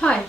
Hi,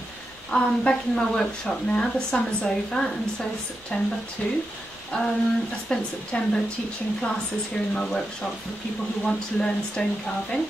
I'm back in my workshop now. The summer's over and so is September too. Um, I spent September teaching classes here in my workshop for people who want to learn stone carving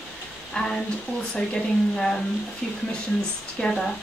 and also getting um, a few commissions together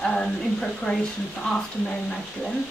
um, in preparation for after Mary Magdalene.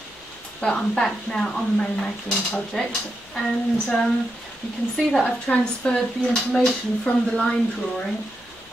But I'm back now on the Mary Magdalene project and um, you can see that I've transferred the information from the line drawing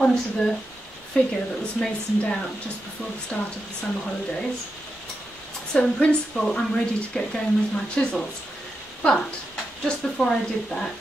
onto the figure that was masoned out just before the start of the summer holidays. So in principle I'm ready to get going with my chisels. But just before I did that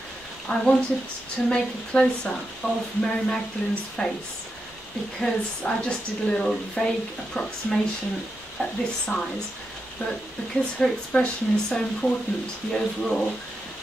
I wanted to make a close-up of Mary Magdalene's face because I just did a little vague approximation at this size but because her expression is so important to the overall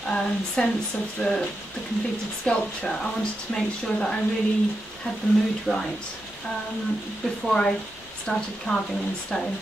um, sense of the, the completed sculpture, I wanted to make sure that I really had the mood right um, before I started carving in stone.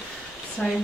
So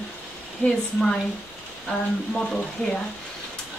here's my um, model here.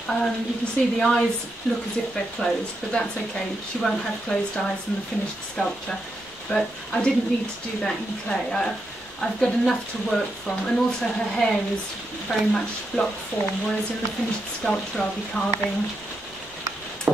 Um, you can see the eyes look as if they're closed, but that's okay. She won't have closed eyes in the finished sculpture. But I didn't need to do that in clay. I, I've got enough to work from and also her hair is very much block form whereas in the finished sculpture I'll be carving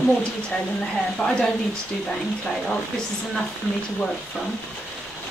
more detail in the hair but I don't need to do that in clay. I'll, this is enough for me to work from.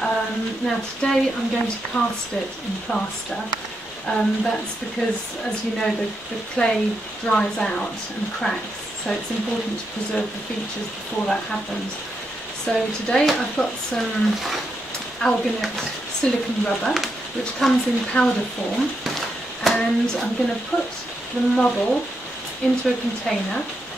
Um, now today I'm going to cast it in plaster. Um, that's because as you know the, the clay dries out and cracks so it's important to preserve the features before that happens. So today I've got some alginate silicon rubber which comes in powder form. And I'm going to put the model into a container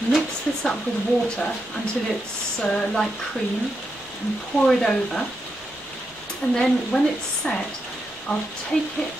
mix this up with water until it's uh, like cream and pour it over. And then when it's set I'll take it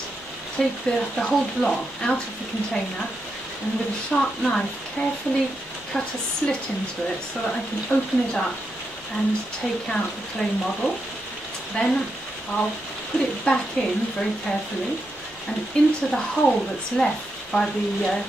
take the, the whole block out of the container and with a sharp knife carefully cut a slit into it so that I can open it up and take out the clay model. Then I'll put it back in very carefully and into the hole that's left by the uh,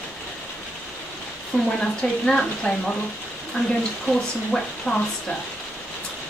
from when I've taken out the clay model I'm going to pour some wet plaster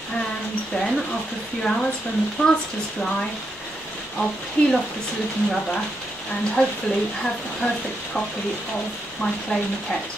and then after a few hours when the plaster's dry I'll peel off the silicon rubber and hopefully have a perfect copy of my clay maquette.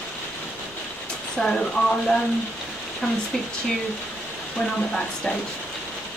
So I'll um, come and speak to you when I'm at that stage.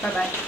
Bye bye.